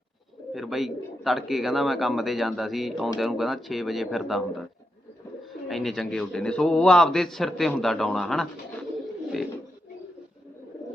ਫਿਰ ਬਈ ਤੜਕੇ ਕਹਿੰਦਾ ਮੈਂ ਕੰਮ ਤੇ ਜਾਂਦਾ ਸੀ ਆਉਂਦਿਆਂ ਨੂੰ ਕਹਿੰਦਾ 6 ਵਜੇ ਫਿਰਦਾ ਹੁੰਦਾ ਇੰਨੇ ਚੰਗੇ ਉੱਡੇ ਨੇ। ਸੋ ਉਹ ਆਪਦੇ ਸਿਰ ਤੇ ਹੁੰਦਾ ਡਾਉਣਾ ਹਨਾ? ਤੇ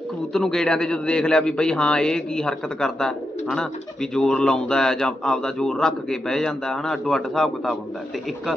ਕਬੂਤਰ ਨੂੰ ਗੇੜਿਆਂ ਤੇ ਜਦੋਂ ਦੇਖ ਲਿਆ ਵੀ ਬਈ ਹਾਂ ਇਹ ਕੀ ਹਰਕਤ ਕਰਦਾ ਹੈ, ਹਨਾ? ਵੀ ਜ਼ੋਰ ਲਾਉਂਦਾ ਜਾਂ ਆਪਦਾ ਜ਼ੋਰ ਰੱਖ ਕੇ ਬਹਿ ਜਾਂਦਾ ਹੈ, ਹਨਾ? ਅੱਡੋ ਅੱਡ ਹਿਸਾਬ ਕਿਤਾਬ ਹੁੰਦਾ। ਤੇ ਇੱਕ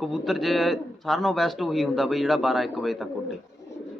ਕਬੂਤਰ ਜੇ ਸਾਰਿਆਂ ਨਾਲੋਂ ਬੈਸਟ ਉਹੀ ਹੁੰਦਾ ਬਈ ਜਿਹੜਾ 12 1 ਵਜੇ ਤੱਕ ਉੱਡੇ।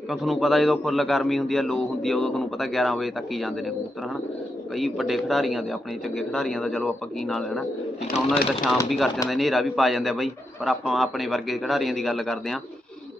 ਕਿਉਂ ਤੁਹਾਨੂੰ ਪਤਾ ਜਦੋਂ ਫੁੱਲ ਗਰਮੀ ਹੁੰਦੀ ਆ, ਲੋ ਹੁੰਦੀ ਹੈ ਉਦੋਂ ਤੁਹਾਨੂੰ ਪਤਾ 11 ਵਜੇ ਤੱਕ ਹੀ ਜਾਂਦੇ ਨੇ ਕਬੂਤਰ, ਹਨਾ? ਕਈ ਵੱਡੇ ਖਿਡਾਰੀਆਂ ਦੇ, ਆਪਣੇ ਚੰਗੇ ਖਿਡਾਰੀਆਂ ਦਾ, ਚਲੋ ਆਪਾਂ ਕੀ ਨਾਂ ਲੈਣਾ? ਠੀਕ ਆ, ਉਹਨਾਂ ਦੇ ਤਾਂ ਸ਼ਾਮ ਵੀ ਕਰ ਜਾਂਦੇ, ਹਨੇਰਾ ਵੀ ਪਾ ਜਾਂਦਾ ਬਈ, ਪਰ ਆਪਾਂ ਆਪਣੇ ਵਰਗੇ ਖਿਡਾਰੀਆਂ ਦੀ ਗੱਲ ਕਰਦੇ ਆ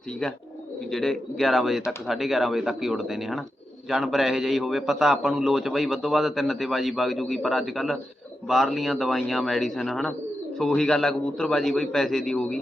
ਠੀਕ ਹੈ ਵੀ ਜਿਹੜੇ 11 ਵਜੇ ਤੱਕ 11:30 ਵਜੇ ਤੱਕ ਹੀ ਉੱਡਦੇ ਨੇ, ਹਨਾ? ਜਾਨਵਰ ਇਹੋ ਜਿਹੀ ਹੋਵੇ, ਪਤਾ ਆਪਾਂ ਨੂੰ ਲੋਚ ਬਈ, ਵੱਧੋ ਵੱਧ ਤਿੰਨ ਤੇ ਬਾਜੀ ਵਗ ਜੂਗੀ, ਪਰ ਅੱਜ ਕੱਲ ਬਾਹਰਲੀਆਂ ਦਵਾਈਆਂ ਮੈਡੀਸਨ ਹਨਾ? ਸੋ ਉਹੀ ਗੱਲ ਆ, ਕਬੂਤਰਬਾਜੀ ਬਈ ਪੈਸੇ ਦੀ ਹੋ ਗਈ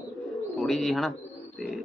ਥੋੜੀ ਜੀ ਹਨਾ? ਤੇ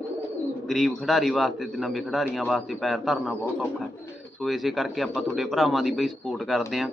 ਗਰੀਬ ਖਿਡਾਰੀ ਵਾਸਤੇ ਤੇ ਨਵੇਂ ਖਿਡਾਰੀਆਂ ਵਾਸਤੇ ਪੈਰ ਧਰਨਾ ਬਹੁਤ ਔਖਾ ਹੈ। ਸੋ ਇਸੇ ਕਰਕੇ ਆਪਾਂ ਤੁਹਾਡੇ ਭਰਾਵਾਂ ਦੀ ਬਈ ਸਪੋਰਟ ਕਰਦੇ ਆਂ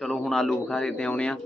ਚਲੋ, ਹੁਣ ਆਲੂ ਬੁਖਾਰੇ ਤੇ ਆਉਣੇ ਆ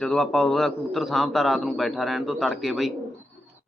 ਜਦੋਂ ਆਪਾਂ ਉਹਦਾ ਕਬੂਤਰ ਸਾਂਭਤਾ, ਰਾਤ ਨੂੰ ਬੈਠਾ ਰਹਿਣ ਤੋਂ ਤੜਕੇ ਬਈ।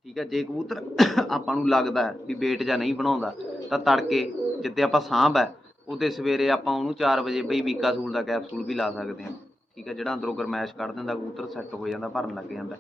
ਠੀਕ ਹੈ ਜੇ ਕਬੂਤਰ ਆਪਾਂ ਨੂੰ ਲੱਗਦਾ ਵੀ ਵੇਟ ਜਾਂ ਨਹੀਂ ਬਣਾਉਂਦਾ, ਤਾਂ ਤੜਕੇ ਜਿੱਤੇ ਆਪਾਂ ਸਾਂਭ ਹੈ, ਉਹਦੇ ਸਵੇਰੇ ਆਪਾਂ ਉਹਨੂੰ 4 ਵਜੇ ਬਈ ਵੀਕਾ ਸੂਲ ਦਾ ਕੈਪਸੂਲ ਵੀ ਲਾ ਸਕਦੇ ਹਾਂ। ਠੀਕ ਹੈ ਜਿਹੜਾ ਅੰਦਰੋਂ ਗਰਮੈਸ਼ ਕੱਢ ਦਿੰਦਾ, ਕਬੂਤਰ ਸੈੱਟ ਹੋ ਜਾਂਦਾ, ਭਰਨ ਲੱਗ ਜਾਂਦਾ।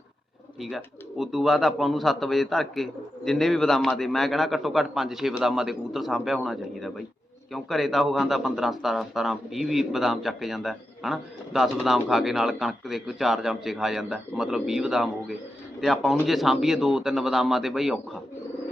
ਠੀਕ ਹੈ ਉਸ ਤੋਂ ਬਾਅਦ ਆਪਾਂ ਉਹਨੂੰ 7 ਵਜੇ ਧਰ ਕੇ ਜਿੰਨੇ ਵੀ ਬਦਾਮਾਂ ਤੇ ਮੈਂ ਕਹਿਣਾ ਘੱਟੋ ਘੱਟ 5-6 ਬਦਾਮਾਂ ਤੇ ਕਬੂਤਰ ਸਾਂਭਿਆ ਹੋਣਾ ਚਾਹੀਦਾ ਬਾਈ। ਕਿਉਂ ਘਰੇ ਤਾਂ ਉਹ ਖਾਂਦਾ 15 17 17 20 ਵੀ ਬਦਾਮ ਚੱਕ ਜਾਂਦਾ ਹੈ, ਹਨਾ? 10 ਬਦਾਮ ਖਾ ਕੇ ਨਾਲ ਕਣਕ ਦੇ ਕੋਈ 4 ਚਮਚੇ ਖਾ ਜਾਂਦਾ ਮਤਲਬ 20 ਬਦਾਮ ਹੋ ਗਏ। ਤੇ ਆਪਾਂ ਉਹਨੂੰ ਜੇ ਸਾਂਭੀਏ ਦੋ ਤਿੰਨ ਬਦਾਮਾਂ ਤੇ ਬਈ ਔਖਾ।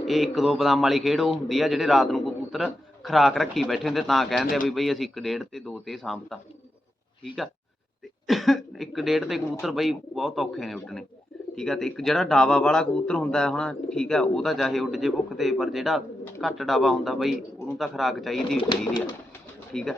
ਇਹ ਇੱਕ ਦੋ ਬਦਾਮ ਵਾਲੀ ਖੇਡ ਉਹ ਹੁੰਦੀ ਆ ਜਿਹੜੇ ਰਾਤ ਨੂੰ ਕਬੂਤਰ ਖਰਾਕ ਰੱਖੀ ਬੈਠੇ ਹੁੰਦੇ ਤਾਂ ਕਹਿੰਦੇ ਆ ਵੀ ਬਈ ਅਸੀਂ ਇੱਕ ਡੇਢ ਤੇ ਦੋ ਤੇ ਸਾਂਭਤਾ। ਠੀਕ ਆ? ਤੇ ਇੱਕ ਡੇਢ ਤੇ ਕਬੂਤਰ ਬਈ ਬਹੁਤ ਔਖੇ ਨੇ ਉੱਡਣੇ ਠੀਕ ਆ, ਤੇ ਇੱਕ ਜਿਹੜਾ ਡਾਵਾ ਵਾਲਾ ਕਬੂਤਰ ਹੁੰਦਾ ਹੈ, ਹਨਾ, ਠੀਕ ਆ, ਉਹ ਤਾਂ ਚਾਹੇ ਉੱਡ ਜੇ ਭੁੱਖ ਤੇ, ਪਰ ਜਿਹੜਾ ਘੱਟ ਡਾਵਾ ਹੁੰਦਾ ਬਈ, ਉਹਨੂੰ ਤਾਂ ਖਰਾਕ ਚਾਹੀਦੀ ਚਾਹੀਦੀ ਆ, ਠੀਕ ਆ।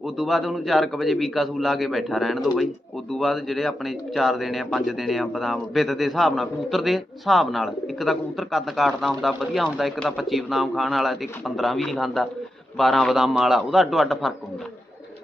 ਉਸ ਤੋਂ ਬਾਅਦ ਉਹਨੂੰ 4 ਵਜੇ ਬੀਕਾ ਸੂ ਲਾ ਕੇ ਬੈਠਾ ਰਹਿਣ ਦੋ ਬਈ ਉਸ ਤੋਂ ਬਾਅਦ ਜਿਹੜੇ ਆਪਣੇ 4 ਦੇਣੇ ਆ 5 ਦੇਣੇ ਆ, ਬਦਾਮ ਬਿੱਤ ਦੇ ਹਿਸਾਬ ਨਾਲ, ਕਬੂਤਰ ਦੇ ਹਿਸਾਬ ਨਾਲ, ਇੱਕ ਤਾਂ ਕਬੂਤਰ ਕੱਦ ਕਾਟਦਾ ਹੁੰਦਾ, ਵਧੀਆ ਹੁੰਦਾ, ਇੱਕ ਤਾਂ 25 ਬਦਾਮ ਖਾਣ ਵਾਲਾ ਤੇ ਇੱਕ 15 ਵੀ ਨਹੀਂ ਖਾਂਦਾ 12 ਬਦਾਮਾਂ ਵਾਲਾ, ਉਹਦਾ ਅੱਡੋ ਅੱਡ ਫ਼ਰਕ ਹੁੰਦਾ।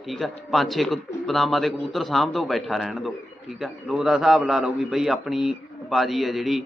ਠੀਕ ਆ? ਪੰਜ ਛੇ ਕੁ ਬਦਾਮਾਂ ਦੇ ਕਬੂਤਰ ਸਾਂਭ ਦੋ, ਬੈਠਾ ਰਹਿਣ ਦੋ, ਠੀਕ ਆ? ਲੋ ਦਾ ਹਿਸਾਬ ਲਾ ਲਓ ਵੀ ਬਈ ਆਪਣੀ ਬਾਜੀ ਹੈ ਜਿਹੜੀ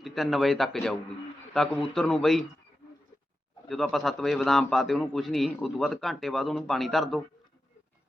ਵੀ 3 ਵਜੇ ਤੱਕ ਜਾਊਗੀ। ਤਾਂ ਕਬੂਤਰ ਨੂੰ ਬਈ ਜਦੋਂ ਆਪਾਂ 7 ਵਜੇ ਬਦਾਮ ਪਾਤੇ, ਉਹਨੂੰ ਕੁਝ ਨਹੀਂ ਉਸ ਤੋਂ ਬਾਅਦ ਘੰਟੇ ਬਾਅਦ ਉਹਨੂੰ ਪਾਣੀ ਧਰ ਦੋ।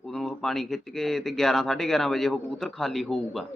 ਉਦੋਂ ਉਹ ਪਾਣੀ ਖਿੱਚ ਕੇ ਤੇ 11 11:30 ਵਜੇ ਉਹ ਕਬੂਤਰ ਖਾਲੀ ਹੋਊਗਾ।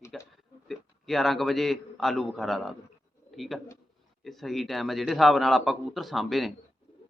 ਠੀਕ ਆ? ਤੇ 11 ਕੁ ਵਜੇ ਆਲੂ ਬੁਖਾਰਾ ਲਾ ਦੋ। ਠੀਕ ਆ? ਇਹ ਸਹੀ ਟਾਈਮ ਹੈ ਜਿਹੜੇ ਹਿਸਾਬ ਨਾਲ ਆਪਾਂ ਕਬੂਤਰ ਸਾਂਭੇ ਨੇ।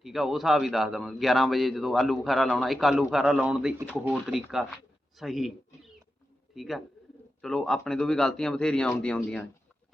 ਠੀਕ ਆ, ਉਹ ਹਿਸਾਬ ਹੀ ਦੱਸਦਾ ਮੈਂ 11 ਵਜੇ ਜਦੋਂ ਆਲੂ ਬੁਖਾਰਾ ਲਾਉਣਾ, ਇੱਕ ਆਲੂ ਬੁਖਾਰਾ ਲਾਉਣ ਦੇ ਇੱਕ ਹੋਰ ਤਰੀਕਾ ਸਹੀ, ਠੀਕ ਆ। ਚਲੋ, ਆਪਣੇ ਤੋਂ ਵੀ ਗਲਤੀਆਂ ਬਥੇਰੀਆਂ ਹੁੰਦੀਆਂ ਹੁੰਦੀਆਂ।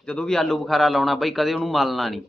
ਜਦੋਂ ਵੀ ਆਲੂ ਬੁਖਾਰਾ ਲਾਉਣਾ ਬਈ, ਕਦੇ ਉਹਨੂੰ ਮਲਣਾ ਨਹੀਂ।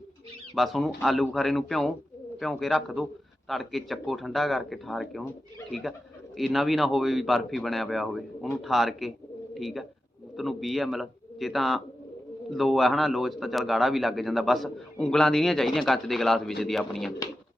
ਬਸ ਉਹਨੂੰ ਆਲੂ ਬੁਖਾਰੇ ਨੂੰ ਭਿਉਂ ਭਿਉਂ ਕੇ ਰੱਖ ਦੋ, ਤੜਕੇ ਚੱਕੋ ਠੰਡਾ ਕਰਕੇ ਠਾਰ ਕੇ ਉਹਨੂੰ, ਠੀਕ ਆ। ਇੰਨਾ ਵੀ ਨਾ ਹੋਵੇ ਵੀ ਬਰਫੀ ਬਣਿਆ ਪਿਆ ਹੋਵੇ, ਉਹਨੂੰ ਠਾਰ ਕੇ, ਠੀਕ ਆ। ਤੈਨੂੰ 20 ml ਜੇ ਤਾਂ ਲੋ ਆ ਹਨਾ ਲੋ ਚ ਤਾਂ ਚਲ ਗਾੜਾ ਵੀ ਲੱਗ ਜਾਂਦਾ। ਬਸ ਉਂਗਲਾਂ ਦੀ ਨਹੀਂ ਚਾਹੀਦੀਆਂ ਕੱਚ ਦੇ ਗਲਾਸ ਵਿੱਚ ਦੀ ਆਪਣੀਆਂ।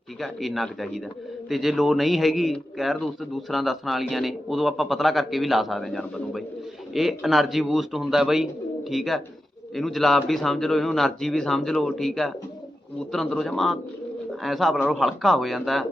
ਠੀਕ ਹੈ ਇੰਨਾ ਕੁ ਚਾਹੀਦਾ। ਤੇ ਜੇ ਲੋ ਨਹੀਂ ਹੈਗੀ, ਕਹਿਰ ਦੋਸਤ ਦੂਸਰਾ ਦੱਸਣ ਵਾਲੀਆਂ ਨੇ, ਉਦੋਂ ਆਪਾਂ ਪਤਲਾ ਕਰਕੇ ਵੀ ਲਾ ਸਕਦੇ ਹਾਂ ਜਾਨਵਰ ਨੂੰ ਬਾਈ। ਇਹ એનર્ਜੀ ਬੂਸਟ ਹੁੰਦਾ ਬਾਈ, ਠੀਕ ਹੈ ਇਹਨੂੰ ਜਲਾਬ ਵੀ ਸਮਝ ਲਓ, ਇਹਨੂੰ એનર્ਜੀ ਵੀ ਸਮਝ ਲਓ, ਠੀਕ ਹੈ ਕਬੂਤਰ ਅੰਦਰੋਂ ਜਮਾ ਐ ਹਿਸਾਬ ਨਾਲ ਹਲਕਾ ਹੋ ਜਾਂਦਾ।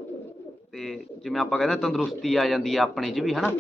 ਤੇ ਜਿਵੇਂ ਆਪਾਂ ਕਹਿੰਦੇ ਤੰਦਰੁਸਤੀ ਆ ਜਾਂਦੀ ਹੈ ਆਪਣੇ 'ਚ ਵੀ, ਹਨਾ?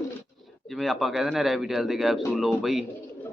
ਜਿਵੇਂ ਆਪਾਂ ਕਹਿੰਦੇ ਨੇ ਰੈਵੀਡਲ ਦੇ ਕੈਪਸੂਲ ਲਓ ਬਈ,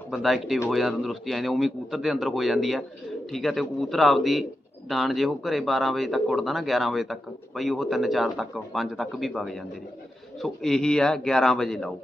ਬੰਦਾ ਐਕਟਿਵ ਹੋ ਜਾਂਦਾ, ਤੰਦਰੁਸਤੀ ਆ ਜਾਂਦੀ ਉਵੇਂ ਕਬੂਤਰ ਦੇ ਅੰਦਰ ਹੋ ਜਾਂਦੀ ਹੈ ਠੀਕ ਹੈ ਤੇ ਕਬੂਤਰ ਆਪਦੀ ਡਾਣ ਜੇ ਉਹ ਘਰੇ 12 ਵਜੇ ਤੱਕ ਉੱਡਦਾ ਨਾ 11 ਵਜੇ ਤੱਕ, ਬਈ ਉਹ 3 4 ਤੱਕ 5 ਤੱਕ ਵੀ ਵਗ ਜਾਂਦੇ ਨੇ। ਸੋ ਇਹੀ ਹੈ 11 ਵਜੇ ਲਾਓ,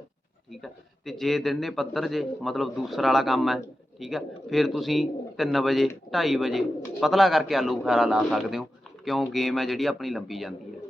ਠੀਕ ਹੈ? ਤੇ ਜੇ ਦਿਨ ਨੇ ਪੱਧਰ ਜੇ, ਮਤਲਬ ਦੂਸਰਾ ਵਾਲਾ ਕੰਮ ਹੈ, ਠੀਕ ਹੈ? ਫਿਰ ਤੁਸੀਂ 3 ਵਜੇ 2:30 ਵਜੇ, ਪਤਲਾ ਕਰਕੇ ਆਲੂ ਬੁਖਾਰਾ ਲਾ ਸਕਦੇ ਹੋ, ਕਿਉਂ ਗੇਮ ਹੈ ਜਿਹੜੀ ਆਪਣੀ ਲੰਬੀ ਜਾਂਦੀ ਹੈ।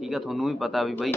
ਠੀਕ ਹੈ? ਤੁਹਾਨੂੰ ਵੀ ਪਤਾ ਵੀ ਬਈ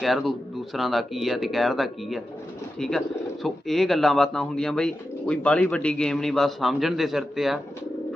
ਕਹਿਰ ਦੂ, ਦੂਸਰਾਂ ਦਾ ਕੀ ਹੈ ਤੇ ਕਹਿਰ ਦਾ ਕੀ ਹੈ, ਠੀਕ ਹੈ? ਸੋ ਇਹ ਗੱਲਾਂ ਬਾਤਾਂ ਹੁੰਦੀਆਂ ਬਈ, ਕੋਈ ਬਾਹਲੀ ਵੱਡੀ ਗੇਮ ਨਹੀਂ, ਬਸ ਸਮਝਣ ਦੇ ਸਿਰ ਤੇ ਆ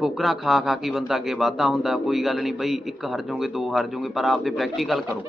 ਠੋਕਰਾਂ ਖਾ ਖਾ ਕੇ ਬੰਦਾ ਅੱਗੇ ਵਾਧਾ ਹੁੰਦਾ, ਕੋਈ ਗੱਲ ਨਹੀਂ ਬਈ, ਇੱਕ ਹਰ ਜਾਓਗੇ, ਦੋ ਹਰ ਜਾਓਗੇ, ਪਰ ਆਪਦੇ ਪ੍ਰੈਕਟੀਕਲ ਕਰੋ।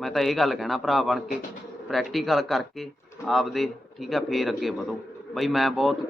ਮੈਂ ਤਾਂ ਇਹ ਗੱਲ ਕਹਿਣਾ ਭਰਾ ਬਣ ਕੇ ਪ੍ਰੈਕਟੀਕਲ ਕਰਕੇ ਆਪਦੇ, ਠੀਕ ਆ, ਫੇਰ ਅੱਗੇ ਵਧੋ। ਬਈ ਮੈਂ ਬਹੁਤ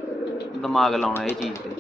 ਦਿਮਾਗ ਲਾਉਣਾ ਇਹ ਚੀਜ਼ ਤੇ,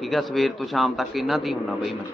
ਠੀਕ ਆ, ਸਵੇਰ ਤੋਂ ਸ਼ਾਮ ਤੱਕ ਇਹਨਾਂ ਤੇ ਹੀ ਹੁੰਨਾ ਬਈ ਮੈਂ।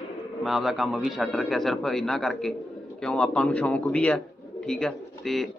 ਮੈਂ ਆਪਦਾ ਕੰਮ ਵੀ ਛੱਡ ਰੱਖਿਆ ਸਿਰਫ ਇਹਨਾਂ ਕਰਕੇ, ਕਿਉਂ ਆਪਾਂ ਨੂੰ ਸ਼ੌਂਕ ਵੀ ਹੈ, ਠੀਕ ਹੈ ਤੇ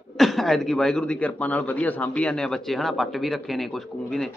ਐਤਕੀ ਵਾਹਿਗੁਰੂ ਦੀ ਕਿਰਪਾ ਨਾਲ ਵਧੀਆ ਸਾਂਭੀ ਜਾਂਦੇ ਆ ਬੱਚੇ, ਹਨਾ, ਪੱਟ ਵੀ ਰੱਖੇ ਨੇ, ਕੁਛ ਕੂੰ ਵੀ ਨੇ,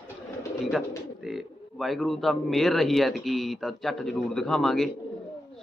ਠੀਕ ਆ। ਵਾਹਿਗੁਰੂ ਦਾ ਮਿਹਰ ਰਹੀ ਐਤਕੀ ਤਾਂ ਝੱਟ ਜ਼ਰੂਰ ਦਿਖਾਵਾਂਗੇ।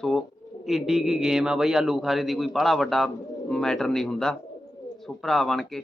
ਸੋ ਏਡੀ ਕੀ ਗੇਮ ਆ ਬਈ ਆਲੂ ਖਾਰੇ ਦੀ ਕੋਈ ਬੜਾ ਵੱਡਾ ਮੈਟਰ ਨਹੀਂ ਹੁੰਦਾ। ਸੋ ਭਰਾ ਬਣ ਕੇ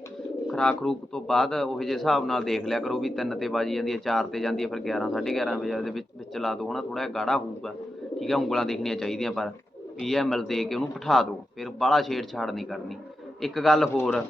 ਖਰਾਕ ਖਰੂਕ ਤੋਂ ਬਾਅਦ ਉਹ ਜਿਹੇ ਹਿਸਾਬ ਨਾਲ ਦੇਖ ਲਿਆ ਕਰੋ ਵੀ ਤਿੰਨ ਤੇ ਬਾਜੀ ਜਾਂਦੀ ਹੈ ਚਾਰ ਤੇ ਜਾਂਦੀ ਹੈ ਫਿਰ 11 11:30 ਵਜੇ ਦੇ ਵਿੱਚ ਵਿੱਚ ਲਾ ਦੋ ਹਨਾ ਥੋੜਾ ਜਿਹਾ ਗਾੜਾ ਹੋਊਗਾ। ਠੀਕ ਹੈ ਉਂਗਲਾਂ ਦੇਖਣੀਆਂ ਚਾਹੀਦੀਆਂ ਪਰ 20 ml ਦੇ ਕੇ ਉਹਨੂੰ ਬਿਠਾ ਦਿਓ ਫਿਰ ਬਾਹਲਾ ਛੇੜਛਾੜ ਨਹੀਂ ਕਰਨੀ। ਇੱਕ ਗੱਲ ਹੋਰ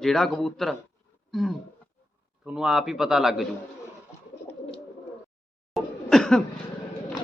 ਜਿਹੜਾ ਕਬੂਤਰ ਤੁਹਾਨੂੰ ਆਪ ਹੀ ਪਤਾ ਲੱਗ ਜੂ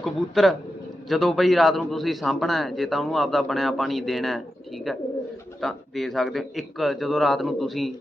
ਕਬੂਤਰ, ਜਦੋਂ ਬਈ ਰਾਤ ਨੂੰ ਤੁਸੀਂ ਸਾਂਭਣਾ ਹੈ, ਜੇ ਤਾਂ ਉਹਨੂੰ ਆਪਦਾ ਬਣਿਆ ਪਾਣੀ ਦੇਣਾ ਹੈ, ਠੀਕ ਹੈ, ਤਾਂ ਦੇ ਸਕਦੇ ਹੋ। ਇੱਕ, ਜਦੋਂ ਰਾਤ ਨੂੰ ਤੁਸੀਂ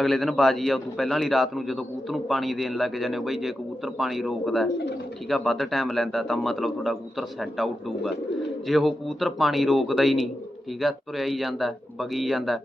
ਅਗਲੇ ਦਿਨ ਬਾਜੀ ਆ, ਉਦੋਂ ਪਹਿਲਾਂ ਵਾਲੀ ਰਾਤ ਨੂੰ ਜਦੋਂ ਕਬੂਤਰ ਨੂੰ ਪਾਣੀ ਦੇਣ ਲੱਗ ਜਾਂਦੇ ਹੋ, ਬਈ ਜੇ ਕਬੂਤਰ ਪਾਣੀ ਰੋਕਦਾ ਠੀਕ ਆ, ਵੱਧ ਟਾਈਮ ਲੈਂਦਾ ਤਾਂ ਮਤਲਬ ਤੁਹਾਡਾ ਕਬੂਤਰ ਸੈੱਟ ਆਊਟ ਹੋਊਗਾ। ਜੇ ਉਹ ਕਬੂਤਰ ਪਾਣੀ ਰੋਕਦਾ ਹੀ ਨਹੀਂ, ਠੀਕ ਆ, ਤੁਰਿਆ ਹੀ ਜਾਂਦਾ ਬਗੀ ਜਾਂਦਾ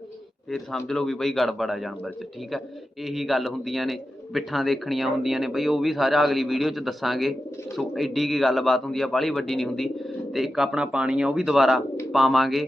ਫਿਰ ਸਮਝ ਲਓ ਵੀ ਬਈ ਗੜਬੜ ਆ ਜਾਨਵਰ 'ਚ, ਠੀਕ ਹੈ ਇਹੀ ਗੱਲ ਹੁੰਦੀਆਂ ਨੇ ਬਿੱਠਾਂ ਦੇਖਣੀਆਂ ਹੁੰਦੀਆਂ ਨੇ, ਬਈ ਉਹ ਵੀ ਸਾਰਾ ਅਗਲੀ ਵੀਡੀਓ 'ਚ ਦੱਸਾਂਗੇ। ਸੋ ਐਡੀ ਕੀ ਗੱਲਬਾਤ ਹੁੰਦੀ ਆ, ਬਾਹਲੀ ਵੱਡੀ ਨਹੀਂ ਹੁੰਦੀ। ਤੇ ਇੱਕ ਆਪਣਾ ਪਾਣੀ ਆ, ਉਹ ਵੀ ਦੁਬਾਰਾ ਪਾਵਾਂਗੇ।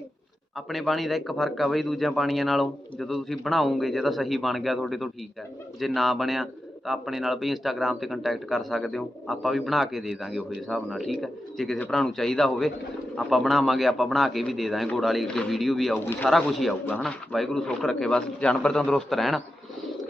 ਆਪਣੇ ਪਾਣੀ ਦਾ ਇੱਕ ਫ਼ਰਕ ਆ ਬਈ ਦੂਜਿਆਂ ਪਾਣੀਆਂ ਨਾਲੋਂ, ਜਦੋਂ ਤੁਸੀਂ ਬਣਾਓਗੇ, ਜੇ ਤਾਂ ਸਹੀ ਬਣ ਗਿਆ, ਤੁਹਾਡੇ ਤੋਂ ਠੀਕ ਹੈ ਜੇ ਨਾ ਬਣਿਆ ਤਾਂ ਆਪਣੇ ਨਾਲ ਵੀ ਇੰਸਟਾਗ੍ਰam ਤੇ ਕੰਟੈਕਟ ਕਰ ਸਕਦੇ ਹੋ। ਆਪਾਂ ਵੀ ਬਣਾ ਕੇ ਦੇ ਦਾਂਗੇ ਉਹ ਹਿਸਾਬ ਨਾਲ, ਠੀਕ ਹੈ? ਜੇ ਕਿਸੇ ਭਰਾ ਨੂੰ ਚਾਹੀਦਾ ਹੋਵੇ, ਆਪਾਂ ਬਣਾਵਾਂਗੇ, ਆਪਾਂ ਬਣਾ ਕੇ ਵੀ ਦੇ ਦਾਂਗੇ। ਗੋੜ ਵਾਲੀ ਅੱਗੇ ਵੀਡੀਓ ਵੀ ਆਊਗੀ, ਸਾਰਾ ਕੁਝ ਹੀ ਆਊਗਾ, ਹਨਾ? ਵਾਹਿਗੁਰੂ ਸੁੱਖ ਰੱਖੇ, ਬਸ ਜਾਨਵਰ ਤੰਦਰੁਸਤ ਰਹਿਣ,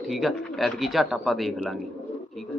ਠੀਕ ਆ ਐਤਕੀ ਝੱਟ ਆਪਾਂ ਦੇਖ ਲਾਂਗੇ, ਠੀਕ ਆ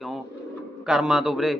ਕਿਉਂ? ਕਰਮਾਂ ਤੋਂ ਵੀਰੇ,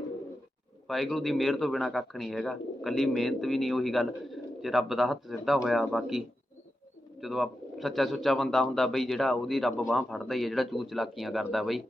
ਵਾਹਿਗੁਰੂ ਦੀ ਮਿਹਰ ਤੋਂ ਬਿਨਾ ਕੱਖ ਨਹੀਂ ਹੈਗਾ। ਕੱਲੀ ਮਿਹਨਤ ਵੀ ਨਹੀਂ, ਉਹੀ ਗੱਲ। ਜੇ ਰੱਬ ਦਾ ਹੱਥ ਸਿੱਧਾ ਹੋਇਆ, ਬਾਕੀ ਜਦੋਂ ਆਪ ਸੱਚਾ ਸੁੱਚਾ ਬੰਦਾ ਹੁੰਦਾ ਬਈ ਜਿਹੜਾ ਉਹਦੀ ਰੱਬ ਬਾਹ ਫੜਦਾ ਹੀ ਹੈ, ਜਿਹੜਾ ਚੂ ਚਲਾਕੀਆਂ ਕਰਦਾ ਬਈ।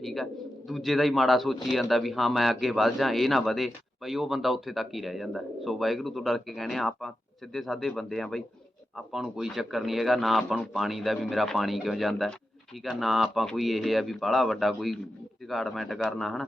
ਠੀਕ ਹੈ? ਦੂਜੇ ਦਾ ਹੀ ਮਾੜਾ ਸੋਚੀ ਜਾਂਦਾ ਵੀ ਹਾਂ, ਮੈਂ ਅੱਗੇ ਵੱਧ ਜਾ, ਇਹ ਨਾ ਵਧੇ। ਬਈ ਉਹ ਬੰਦਾ ਉੱਥੇ ਤੱਕ ਹੀ ਰਹਿ ਜਾਂਦਾ। ਸੋ ਵਾਹਿਗੁਰੂ ਤੋਂ ਡਰ ਕੇ ਕਹਿੰਦੇ ਆ ਆਪਾਂ ਸਿੱਧੇ ਸਾਦੇ ਬੰਦੇ ਆ ਬਈ। ਆਪਾਂ ਨੂੰ ਕੋਈ ਚੱਕਰ ਨਹੀਂ ਹੈਗਾ, ਨਾ ਆਪਾਂ ਨੂੰ ਪਾਣੀ ਦਾ ਵੀ ਮੇਰਾ ਪਾਣੀ ਕਿਉਂ ਜਾਂਦਾ। ਠੀਕ ਆ ਨਾ ਆਪਾਂ ਕੋਈ ਇਹ ਆ ਵੀ ਬਾਹਲਾ ਵੱਡਾ ਕੋਈ ਜਗਾੜਮੈਂਟ ਕਰਨਾ, ਹਨਾ?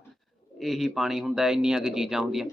ਇਹੀ ਪਾਣੀ ਹੁੰਦਾ, ਇੰਨੀਆਂ ਕੁ ਚੀਜ਼ਾਂ ਹੁੰਦੀਆਂ।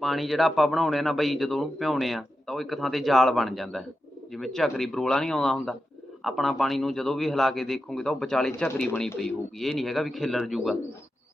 ਪਾਣੀ ਜਿਹੜਾ ਆਪਾਂ ਬਣਾਉਣੇ ਆ ਨਾ ਬਈ, ਜਦੋਂ ਉਹਨੂੰ ਭਿਉਣੇ ਆ, ਤਾਂ ਉਹ ਇੱਕ ਥਾਂ ਤੇ ਜਾਲ ਬਣ ਜਾਂਦਾ। ਜਿਵੇਂ ਝਕਰੀ ਬਰੋਲਾ ਨਹੀਂ ਆਉਂਦਾ ਹੁੰਦਾ, ਆਪਣਾ ਪਾਣੀ ਨੂੰ ਜਦੋਂ ਵੀ ਹਿਲਾ ਕੇ ਦੇਖੋਗੇ ਤਾਂ ਉਹ ਵਿਚਾਲੇ ਝਕਰੀ ਬਣੀ ਪਈ ਹੋਊਗੀ। ਇਹ ਨਹੀਂ ਹੈਗਾ ਵੀ ਖਿੱਲਰ ਜੂਗਾ,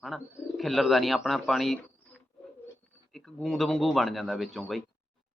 ਹਨਾ? ਖਿੱਲਰਦਾ ਨਹੀਂ, ਆਪਣਾ ਪਾਣੀ ਇੱਕ ਗੂੰਦ ਵਾਂਗੂ ਬਣ ਜਾਂਦਾ ਵਿੱਚੋਂ ਬਈ।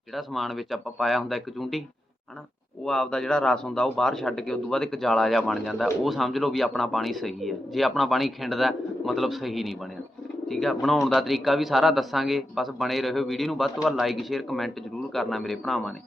ਜਿਹੜਾ ਸਮਾਨ ਵਿੱਚ ਆਪਾਂ ਪਾਇਆ ਹੁੰਦਾ ਇੱਕ ਚੁੰਡੀ, ਹਨਾ? ਉਹ ਆਪਦਾ ਜਿਹੜਾ ਰਸ ਹੁੰਦਾ ਉਹ ਬਾਹਰ ਛੱਡ ਕੇ ਉਦੋਂ ਬਾਅਦ ਇੱਕ ਜਾਲਾ ਜਿਹਾ ਬਣ ਜਾਂਦਾ। ਉਹ ਸਮਝ ਲਓ ਵੀ ਆਪਣਾ ਪਾਣੀ ਸਹੀ ਹੈ। ਜੇ ਆਪਣਾ ਪਾਣੀ ਖਿੰਡਦਾ, ਮਤਲਬ ਸਹੀ ਨਹੀਂ ਬਣਿਆ। ਠੀਕ ਹੈ ਬਣਾਉਣ ਦਾ ਤਰੀਕਾ ਵੀ ਸਾਰਾ ਦੱਸਾਂਗੇ। ਬਸ ਬਣੇ ਰਹੋ ਵੀਡੀਓ ਨੂੰ। ਵੱਧ ਤੋਂ ਵੱਧ ਲਾਈਕ ਸ਼ੇਅਰ ਕਮੈਂਟ ਜ਼ਰੂਰ ਕਰਨਾ ਮੇਰੇ ਭਰਾਵਾਂ ਨੇ।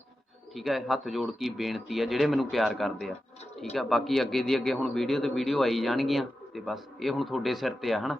ਠੀਕ ਹੈ, ਹੱਥ ਜੋੜ ਕੇ ਬੇਨਤੀ ਹੈ, ਜਿਹੜੇ ਮੈਨੂੰ ਪਿਆਰ ਕਰਦੇ ਆ। ਠੀਕ ਆ, ਬਾਕੀ ਅੱਗੇ ਦੀ ਅੱਗੇ ਹੁਣ ਵੀਡੀਓ ਤੇ ਵੀਡੀਓ ਆਈ ਜਾਣਗੀਆਂ ਤੇ ਬਸ ਇਹ ਹੁਣ ਤੁਹਾਡੇ ਸਿਰ ਤੇ ਆ, ਹਨਾ?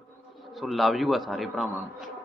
ਸੋ ਲਵ ਯੂ ਆ ਸਾਰੇ ਭਰਾਵਾਂ ਨੂੰ।